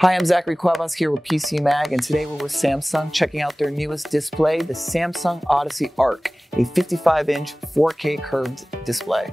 Hi, I'm Zachary Cuevas here with PC Mag, and today we're with Samsung checking out their newest display, the Samsung Odyssey Ark, a 55-inch 4K curved display.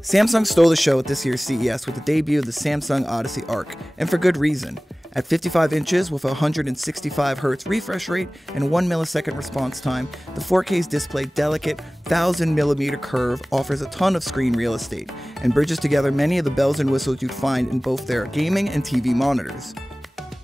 Samsung stole the show at this year's CES with the debut of the Samsung Odyssey Ark, and for good reason. At 55 inches with a 165 Hz refresh rate and 1 millisecond response time, the 4K's display delicate 1000 millimeter curve offers a ton of screen real estate and bridges together many of the bells and whistles you'd find in both their gaming and TV monitors.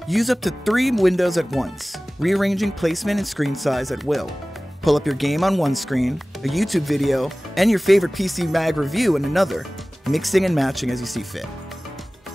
Use up to three windows at once, rearranging placement and screen size at will. Pull up your game on one screen, a YouTube video, and your favorite PC Mag review in another, mixing and matching as you see fit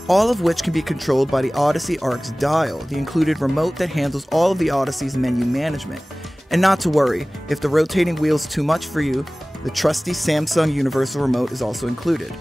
all of which can be controlled by the Odyssey Ark's dial, the included remote that handles all of the Odyssey's menu management. And not to worry, if the rotating wheel's too much for you, the trusty Samsung Universal Remote is also included.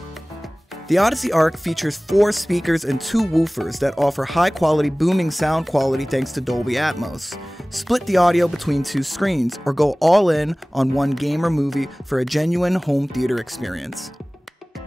The Odyssey Ark features four speakers and two woofers that offer high quality booming sound quality thanks to Dolby Atmos. Split the audio between two screens, or go all in on one game or movie for a genuine home theater experience.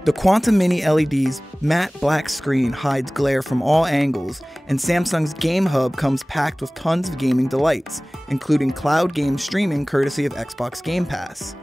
The Quantum Mini LED's matte black screen hides glare from all angles, and Samsung's Game Hub comes packed with tons of gaming delights, including cloud game streaming courtesy of Xbox Game Pass.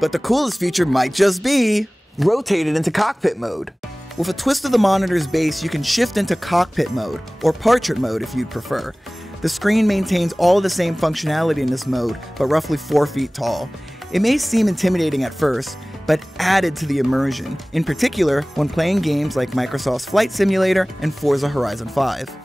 But the coolest feature might just be rotated into cockpit mode. With a twist of the monitor's base, you can shift into cockpit mode, or portrait mode if you'd prefer. The screen maintains all the same functionality in this mode, but roughly 4 feet tall. It may seem intimidating at first, but added to the immersion, in particular when playing games like Microsoft's Flight Simulator and Forza Horizon 5.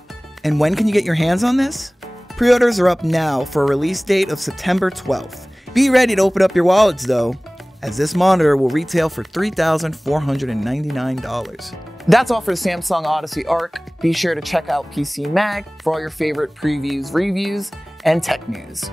And when can you get your hands on this? Pre orders are up now for a release date of September 12th. Be ready to open up your wallets though, as this monitor will retail for $3,499. That's all for the Samsung Odyssey Ark. Be sure to check out PC Mag for all your favorite previews, reviews, and tech news.